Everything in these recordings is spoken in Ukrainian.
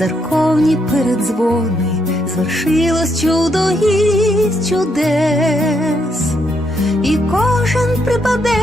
церковні передзвони, звершилось чудо із чудес, і кожен припаде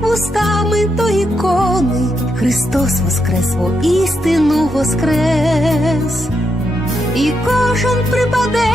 вустами до ікони, Христос воскрес, істину воскрес, і кожен припаде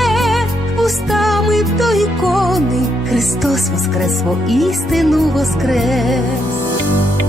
вустами до ікони, Христос воскрес, істину воскрес.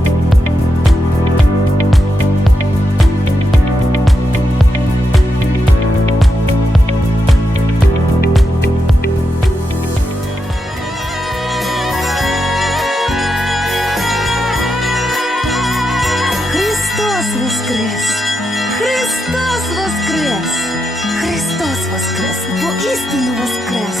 Воістину воскрес!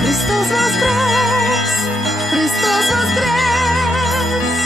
Христос воскрес! Христос воскрес!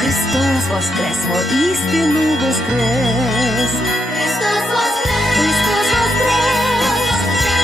Христос воскрес! Воістину воскрес! Христос воскрес! Христос воскрес!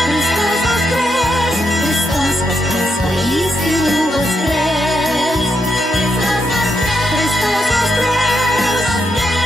Христос воскрес! Христос воскрес! Воістину воскрес! Христос воскрес! Христос воскрес!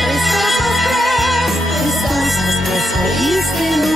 Христос воскрес! Христос воскрес! Воістину